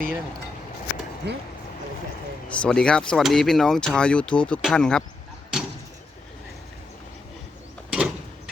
สวัสดีครับ สวัสดีพี่น้องชาว YouTube ทุกท่านครับ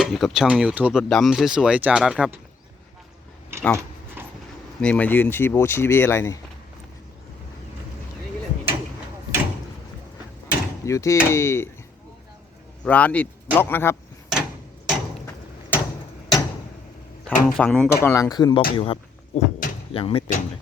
อยู่กับช่อง YouTube รถดำสวยๆจารัดครับ เอานี่มายืนชีโบชีเบอะไรนี่ อยู่ที่ร้านอิดบล็อกนะครับ ทางฝั่งนู้นก็กำลังขึ้นบล็อกอยู่ครับโอ้โหยังไม่เต็มเลย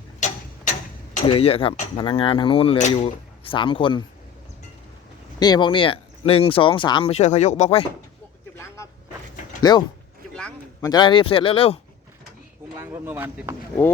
เหลือเยอะครับพนักงานทางนู้นเหลืออยู่สามคน นี่พวกเนี้หนึ่งสองสามไปช่วยเขายกบล็อกไว้จิบหลังครับเร็วจิบหลังมันจะได้รีบเสร็จเร็วผมล้างรถเมื่อวานติดๆโอ้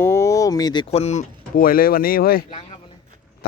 มีแต่คนป่วยเลยวันนี้เฮ้ยล้างครับวันนี้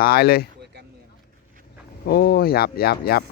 ตายเลยป่วยกันเมืองโอ้ยับยับยับ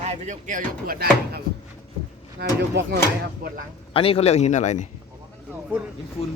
ได้ไปยกแก้วยกขวดได้ครับได้ไปยกบล็อกมาเลยครับปวดหลังอันนี้เขาเรียกหินอะไรนี่ฝุ่นหินฝุ่น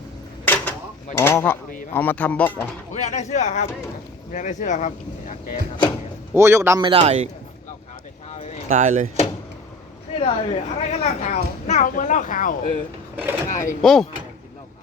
อ๋อเขาเอามาทำบล็อกเหรอผมอยากได้เสื้อครับผมอยากได้เสื้อครับอยากแกครับโอ้ยกดำไม่ได้อีกเหล้าขาวแต่เช้าเลย ตายเลยนี่เลยอะไรกันเหล้าขาวหน้าเหมือนเหล้าขาวเออ ได้โอ้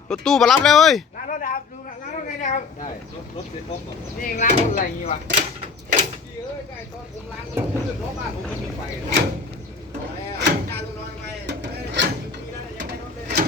รถตู้มารับแล้วเฮ้ยล้างรถดับดูล้างรถไงนะครับได้รถรถเสียท้องก่อนนี่เองล้างรถอะไรอย่างงี้วะพี่เอ้ยไอ้ตอนผมล้างรถขึ้นรถบ้านผมไม่มีไฟเลยโอ้ยเอาการตัวน้อยไปเอ้ยปีแล้วเนี่ยยังไม่รถเลยเนี่ย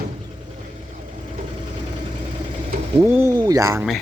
อู้ยางไหม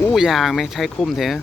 อู้ยางไหมใช้คุ้มเถอะ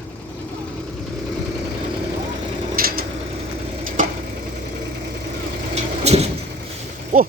โอ้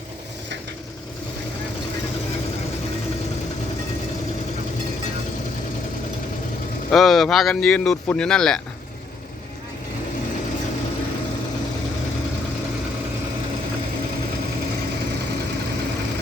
เออ พากันยืนดูดฝุ่นอยู่นั่นแหละ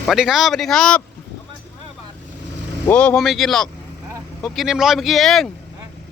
ส วัสดีครับสวัสดีครับโอ้ผมไม่กินหรอก ผมกินเอ็มร้อยเมื่อกี้เอง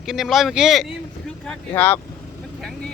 กินเอ็มร้อยเมื่อกี้นี่มันคึกคักดีนี่ครับมันแข็งดี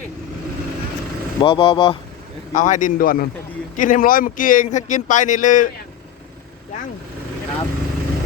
บอบอบอเอาให้ดินด่วนนู่นกินเอ็มร้อยเมื่อกี้เองถ้ากินไปนี่เลยยัง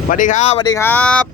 สวัสดีครับสวัสดีครับ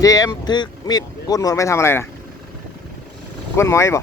เจมถือมีดโก้นหนวดไม่ทำอะไรนะโก้นหมอยบ่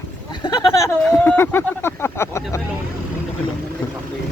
ผมจะไม่ลงผมจะ ไม่ลงผมจะทำเอง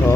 โอ้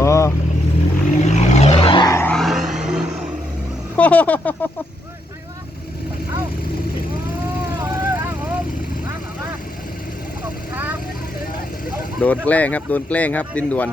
โดนแกล้งครับ โดนแกล้งครับ ดินด่วน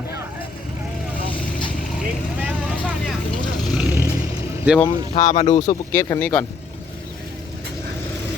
เดี๋ยวผมพามาดูซูเปอร์เกตคันนี้ก่อน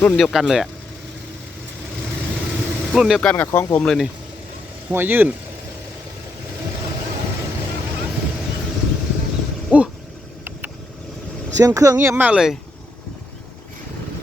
รุ่นเดียวกันเลยอะรุ่นเดียวกันกับของผมเลยนี่ หัวยื่น เสียงเครื่องเงียบมากเลย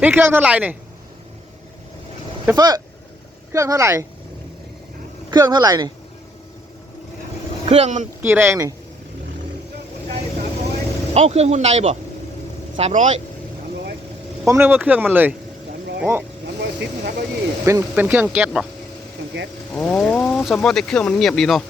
นี่เครื่องเท่าไหร่นี่เชฟเฟอร์ เครื่องเท่าไหร่ เครื่องเท่าไหร่นี่เครื่องมันกี่แรงนี่เอาเครื่องฮุนไดบ่สามร้อยสามร้อยผมนึกว่าเครื่องมันเลยสามร้อยโอ้สามร้อยสิบสามร้อยยี่เป็นเป็นเครื่องแก๊สบ่สังเกตโอ้สมมติแต่เครื่องมันเงียบดีเนาะ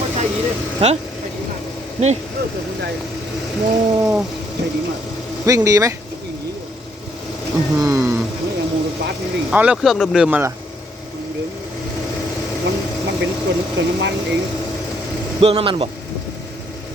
ว่าใช่ดีเลยฮะใช่ดีมากนี่ เออเกิดขึ้นใดโอ้ใช่ดีมากวิ่งดีไหมวิ่งดีเลยอือหือไม่อย่างโมโตบัสนี่วิ่งเอาแล้วเครื่องเดิมๆมันล่ะมันเดินมันมันเป็นส่วนส่วนน้ำมันเองเบื้องน้ำมันบ่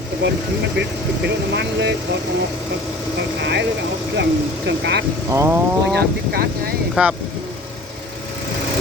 แต่ก่อนมันเป็นเป็นน้ำมันเลยพอทำทำขายเลยเอาเครื่องเครื่องก๊าซอ๋อตัวยางติดก๊าซไงครับ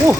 อู้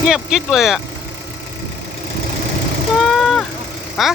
เงียบกิ๊กเลยอะอ้า ฮะ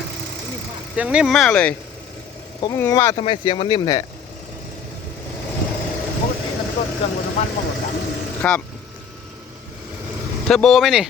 เสียงนิ่มมากเลย ผมว่าทำไมเสียงมันนิ่มแท้ปกติมันต้นเครื่องมันมันหมดครับ เทอร์โบไหมนี่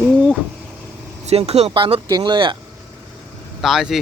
อู้เสียงเครื่องปานรถเก๋งเลยอะ ตายสิ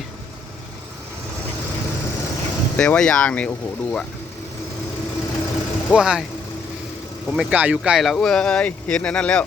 แต่ว่ายางนี่ โอ้โห ดูอะว้ายผมไม่กล้าอยู่ใกล้แล้วเว้ย เห็นอันนั้นแล้ว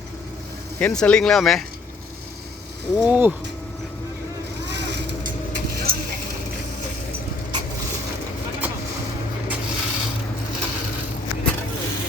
เห็นสลิงแล้วไหม อู้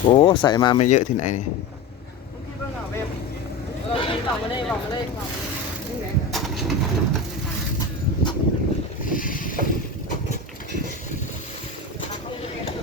โอ้ใส่มาไม่เยอะที่ไหนนี่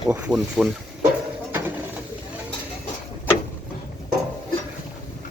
โอ้ฝุ่นฝุ่น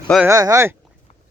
เฮ้ยเฮ้ยเฮ้ย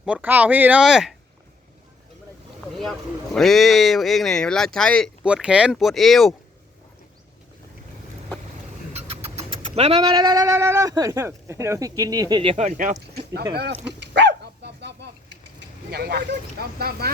หมดข้าวพี่นะเว้ย เฮ้ยเองนี่เวลาใช้ปวดแขนปวดเอว มามามาเร็วเร็วเร็วเร็วเร็วเร็วเดี๋ยวกินดีเดี๋ยวเดี๋ยวอย่างวะต้อมต้อมมา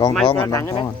ลองท้องก่อนลองท้องก่อน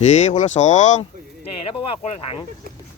เฮ้ยคนละสองนี่แล้วบอกว่าคนละถัง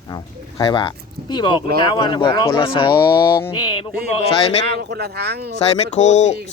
เอาใครว่าพี่บอกเมื่อเช้าว่าผมบอกคนละสองนี่บางคนบอกใส่แม็กคนละทั้งใส่แมคโคร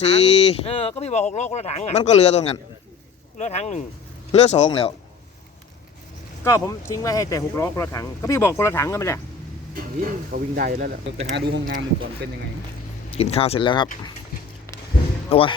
สี่เออก็พี่บอกหกโลคนละถังอะมันก็เหลือตรงนั้น เหลือถังหนึ่งเหลือสองแล้ว ก็ผมทิ้งไว้ให้แต่หกโลคนละถัง ก็พี่บอกคนละถังกันไปแหละเขาวิ่งได้อยู่แล้วแหละไปหาดูห้องน้ำมันก่อนเป็นยังไง กินข้าวเสร็จแล้วครับโอ้ย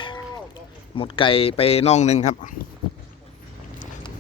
หมดไก่ไปน่องหนึ่งครับ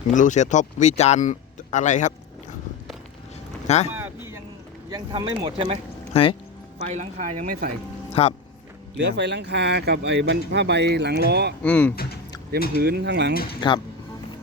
ไม่รู้เสียท็อปวิจารณ์อะไรครับฮะว่าพี่ยังยังทำไม่หมดใช่ไหมไหนไฟหลังคายังไม่ใส่ ครับ เหลือไฟหลังคากับไอ้บันผ้าใบหลังล้อ อืม เต็มผืนข้างหลัง ครับ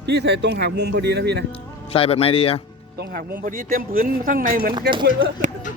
พี่ใส่ตรงหักมุมพอดีนะพี่นะ ใส่แบบไหนดีอะตรงหักมุมพอดีเต็มผืนข้างในเหมือนกันเลย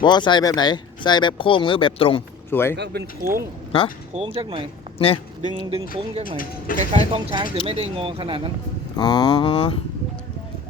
บอกว่าใส่แบบไหน ใส่แบบโค้งหรือแบบตรง สวย ก็เป็นโค้ง ฮะ โค้งสักหน่อย เนี่ย ดึงดึงโค้งสักหน่อย คล้ายๆท้องช้างแต่ไม่ได้งอขนาดนั้น อ๋อ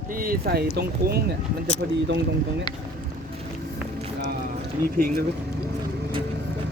ที่ใส่ตรงโค้งเนี่ย มันจะพอดีตรงตรงตรงเนี้ยอ่ามีพิงด้วยพี่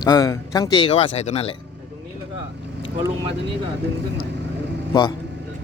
เออช่างเจก็ว่าใส่ตรงนั้นแหละใส่ตรงนี้แล้วก็พอลงมาตรงนี้ก็ดึงสักหน่อย บอ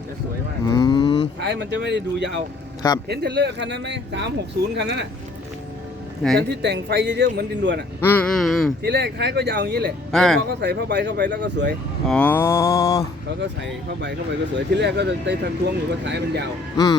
จะสวยมากอืมท้ายมันจะไม่ได้ดูยาว ครับ เห็นเทรลเลอร์คันนั้นไหมสามหกศูนย์คันนั้นอะไหนคันที่แต่งไฟเยอะๆเหมือนดินด่วนอะ อืมอืมอืม ทีแรกท้ายก็ยาวอย่างนี้แหละอ่า พอเขาใส่ผ้าใบเข้าไปแล้วก็สวย อ๋อ เขาก็ใส่ผ้าใบเข้าไปก็สวย ทีแรกก็จะได้ทันท้วงอยู่ว่าท้ายมันยาว อืม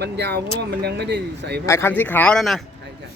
มันยาวเพราะว่ามันยังไม่ได้ใส่ผ้าไอคันสีขาวนั่นนะใช่ใช่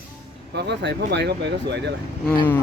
พอเขาใส่ผ้าใบเข้าไปก็สวยได้เลยอืม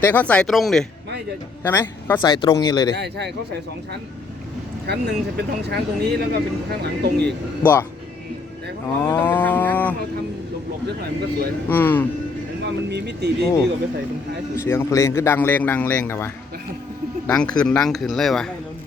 แต่เขาใส่ตรงดิ ไม่จะใช่ไหมเขาใส่ตรงนี้เลยดิ ใช่ใช่เขาใส่สองชั้น ชั้นหนึ่งจะเป็นทองช้างตรงนี้แล้วก็เป็นข้างหลังตรงอีกบ่แต่เพราะว่าไม่ต้องไปทำนะเราทำหลบๆด้วยหน่อยมันก็สวยอืมผมว่ามันมีมิติดีโอ้ดีกว่าไปใส่ตรงท้ายสุดเสียงเพลงคือดังแรงดังแรงนะวะดังขึ้นดังขึ้นเลยวะไล่เราหนี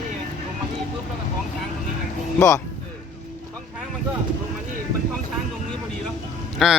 นี่ไงลงมานี่ปุ๊บแล้วก็ท้องช้างตรงนี้ไงตรงนี้บ่เออท้องช้างมันก็ลงมานี่มันท้องช้างตรงนี้พอดีแล้วอ่า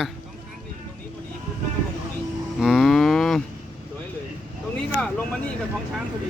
ลงมานี่กับท้องช้างพอดี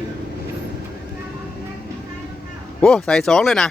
โอ้ใส่สองเลยนะ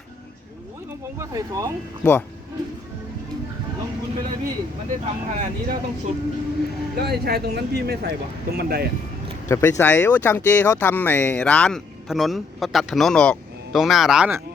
โอ้ยของผมก็ใส่สองบ่ลงทุนไปเลยพี่ มันได้ทำขนาดนี้แล้วต้องสุด แล้วไอ้ชายตรงนั้นพี่ไม่ใส่บ่ตรงบันไดอะจะไปใส่โอ้ช่างเจเขาทำไอ้ร้านถนนเขาตัดถนนออกตรงหน้าร้านอะอ๋อ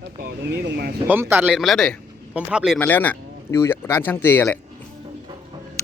ถ้าต่อตรงนี้ลงมาสวยผมตัดเลนมาแล้วเด้ผมพับเลนมาแล้วน่ะ อยู่ร้านช่างเจแหละ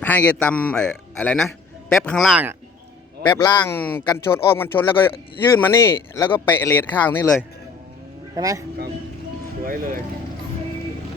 ให้แกตำเอ่ออะไรนะแป๊บข้างล่างอะ แป๊บล่างกันชนอ้อมกันชนแล้วก็ยื่นมานี่ แล้วก็เปะเลนข้างนี่เลยใช่ไหมครับสวยเลย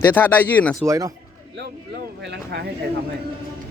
แต่ถ้าได้ยื่นอะสวยเนาะแล้วแล้วไฟหลังคาให้ใครทำให้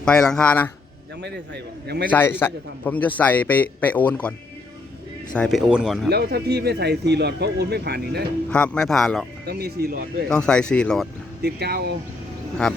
ไฟหลังคานะยังไม่ได้ใส่บ่ยังไม่ได้ใส่คิดใส่ว่าจะทำผมจะใส่ไปไปโอนก่อน ใส่ไปโอนก่อนครับ แล้วถ้าพี่ไม่ใส่สี่หลอดเขาโอนไม่ผ่านอีกนะครับไม่ผ่านหรอกต้องมีสี่หลอดด้วยต้องใส่สี่หลอดติดกาวเอา ครับ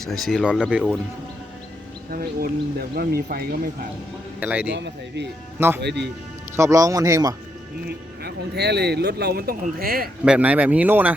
ใส่สี่หลอดแล้วไปโอน ถ้าไม่โอนแบบว่ามีไฟก็ไม่ผ่านอะไรดี ล้อมาใส่พี่เนาะ สวยดีชอบร้องวันเฮงป่ะอืมหาของแท้เลยรถเรามันต้องของแท้แบบไหนแบบฮีโน่นะ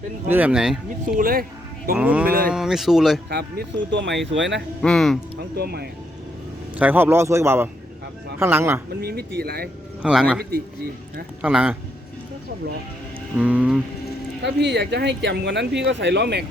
เป็นขหรือแบบไหนมิตซูเลยตรงรุ่นไปเลยอ๋อมิซูเลย ครับมิตซูตัวใหม่สวยนะอืมทั้งตัวใหม่ใส่ครอบล้อสวยกว่าป่ะครับครับข้างหลังล่ะ มันมีมิติหลายข้างหลังล่ะายมิติดีนะข้างหลังอะก็ครอบล้ออืมถ้าพี่อยากจะให้แจ่มกว่านั้นพี่ก็ใส่ล้อแม็ก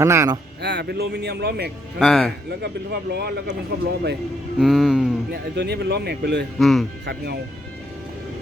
ข้างหน้าเนาะ อ่าเป็นโลมิเนียมล้อแม็กข้างหอ่าน้าแล้วก็เป็นครอบล้อแล้วก็เป็นครอบล้อไปอืม เนี่ยไอตัวนี้เป็นล้อแม็กไปเลย อืม ขัดเงา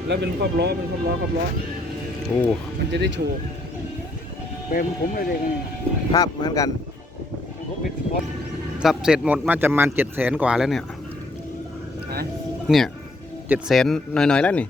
แล้วเป็นครอบล้อเป็นครอบล้อครอบล้อ โอ้ มันจะได้โชว์แบบผมเลยเลยไงภาพเหมือนกัน ผมเป็นพอดสับเสร็จหมดมาจะประมาณเจ็ดแสนกว่าแล้วเนี่ย นะเนี่ยเจ็ดแสนหน่อยๆแล้วนี่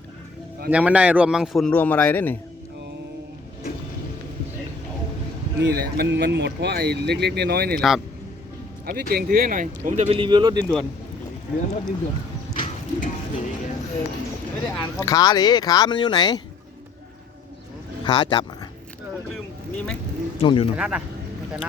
ยังไม่ได้รวมบังฝุ่นรวมอะไรได้นี่ เอา นี่แหละมันมันหมดเพราะไอ้เล็กๆน้อยๆนี่แหละครับเอาพี่เก่งถือให้หน่อย ผมจะไปรีวิวรถดินด่วนเรือรถดินด่วนเออไม่ได้อ่านคอมเมนต์ขาดิขามันอยู่ไหน ขาจับอะผมลืมมีไหมนู่นอยู่นู่นนัดอะ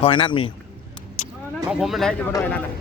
คอยนัดมี ของผมมันแล้วอยู่บนด้วยนั่นอะ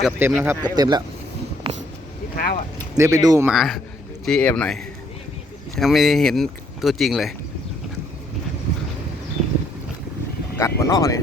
เกือบเต็มแล้วครับ เกือบเต็มแล้ว ที่ขาวอะเดี๋ยวไปดูหมา GM หน่อย ยังไม่ได้เห็นตัวจริงเลย กัดบนนอกเลย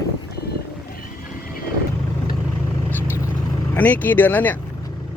อันนี้กี่เดือนแล้วเนี่ย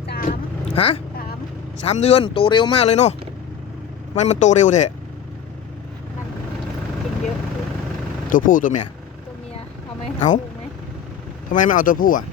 สามฮะสามสามเดือนโตเร็วมากเลยเนาะทำไมมันโตเร็วแท้มันกินเยอะตัวผู้ตัวเมียตัวเมียเอาไหมเอาถูกไหมทำไมไม่เอาตัวผู้อะ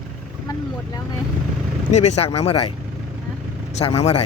มันหมดแล้วไงนี่ไปสักมาเมื่อไหร่ฮะสักมาเมื่อไหร่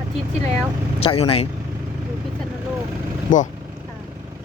อาทิตย์ที่แล้วสักอยู่ไหนอยู่พิษณุโลกบ่ค่ะ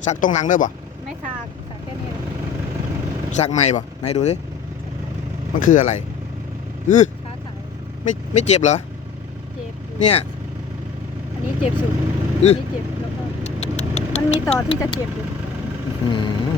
สักตรงหลังด้วยบ่ ไม่ทากสักแค่นี้ สักใหม่บ่ไหนดูสิมันคืออะไรอือค้าขายไม่ไม่เจ็บเหรอ เจ็บอยู่เนี่ย อันนี้เจ็บสุดอื้อัอนนี้เจ็บแล้วก็มันมีต่อที่จะเจ็บอยู่อืม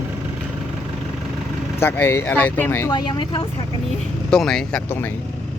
สักไออะไรสักตรเต็งมไหน ตัวยังไม่เท่าสักอันนี้ตรงไหนสักตรงไหน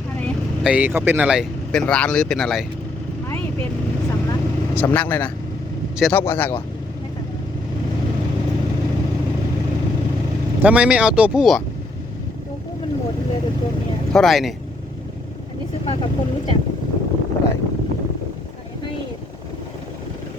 อะไรไอเขาเป็นอะไร เป็นร้านหรือเป็นอะไรไม่เป็นสำนักสำนักเลยนะเสียท็อปก็สักวะ ไม่สัก ทำไมไม่เอาตัวผู้อะ ตัวผู้มันหมดเลยแต่ตัวเมียเท่าไหร่นี่อันนี้ซื้อมากับคนรู้จักเท่าไหร่ขายให้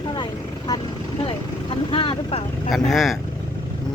เท่าไหร่พันเท่าไหร่พันห้าหรือเปล่าพันห้าอื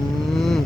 ม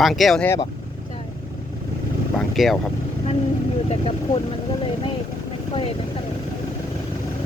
บางแก้วแท้ป่ะใช่บางแก้วครับ มันอยู่แต่กับคนมันก็เลยไม่ไม่ค่อยนั่นเท่าไหร่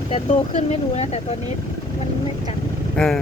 แต่โตขึ้นไม่รู้นะแต่ตอนนี้มันไม่กัดเออ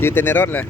ยืนเต้นในรถเลย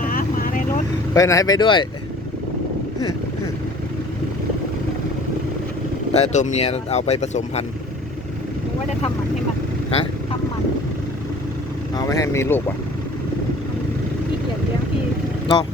หมาหมาในรถ ไปไหนไปด้วยแต่ตัวเมียเอาไปผสมพันธุ์หนูว่าจะทำหมันให้มันฮะทำหมันเอาไม่ให้มีลูกว่ะพี่เกียจเลี้ยงพี่เนาะ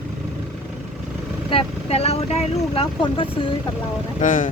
แต่แต่เราได้ลูกแล้วคนก็ซื้อกับเรานะเออ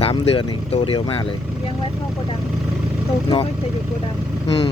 สามเดือนเองโตเร็วมากเลย เลี้ยงไว้เข้าโกดัง โตขึ้นเนาะก็จะอยู่โกดังอืม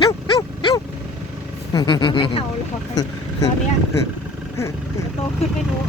เอ้าเอ้าเอ้ามันไม่เห่าหรอกตอนเนี้ยแต่โตขึ้นไม่รู้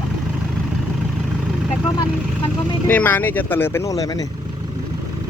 แต่ก็มันมันก็ไม่ดื้อนี่มานี่จะตะเลิดไปนู่นเลยไหมนี่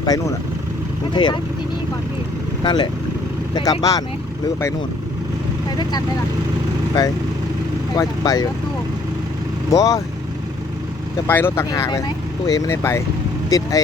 ไปนู่นอะกรุงเทพไม่ได้พักที่นี่ก่อนพี่นั่นแหละ จะกลับบ้านไปด้วยกันไหมหรือว่าไปนู่น ไปด้วยกันไหมล่ะไป ว่าจะไปอยู่ รถตู้บอจะไปรถต่างหากเลยไปไหมตู้เองไม่ได้ไป ติดไอ้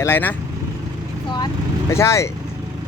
อะไรนะ ซ้อนไม่ใช่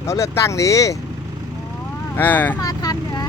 เราเลือกตั้งดี อ๋ออ่า เขามาทันอยู่นะ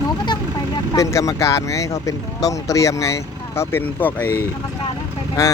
หนูก็ต้องไปเรียนเป็นกรรมการไงเขาเป็นต้องเตรียมไงเขาเป็นพวกไอ้ กรรมการแล้วไปเรียนอ่า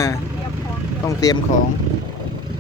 ต้องเตรียมของต้องเตรียม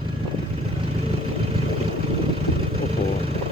ของ โอ้โห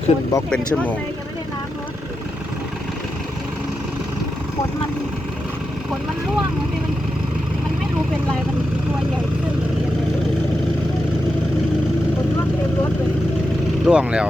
ขึ้นบล็อกเป็นชั่วโมง รถเลยยังไม่ได้ล้างรถอยู่ขนมันขนมันร่วงนะพี่มันมันไม่รู้เป็นไรมันตัวใหญ่ขึ้นหรือยังไงขน ร่วงเต็มรถเลยร่วงแล้ว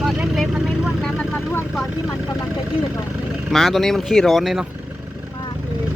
ตอนเล็กๆมันไม่ร่วงนะมันมาร่วงตอนที่มันกำลังจะยืดออกนี่ม้าตัวนี้มันขี้ร้อนเลยเนาะมากเลย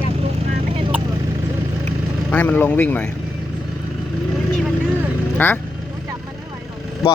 อยากลงมาไม่ให้ลงหรอกมาให้มันลงวิ่งหน่อยพื้นที่มันดื้อ ฮะ หนูจับมันไม่ไหวหรอก บ่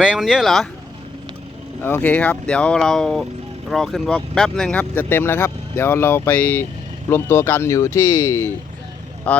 แรงมันเยอะเหรอ โอเคครับ เดี๋ยวเรารอขึ้นวอล์กแป๊บหนึ่งครับ จะเต็มแล้วครับ เดี๋ยวเราไปรวมตัวกันอยู่ที่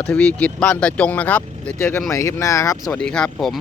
ทวีกิจบ้านตาจงนะครับ เดี๋ยวเจอกันใหม่คลิปหน้าครับ สวัสดีครับผม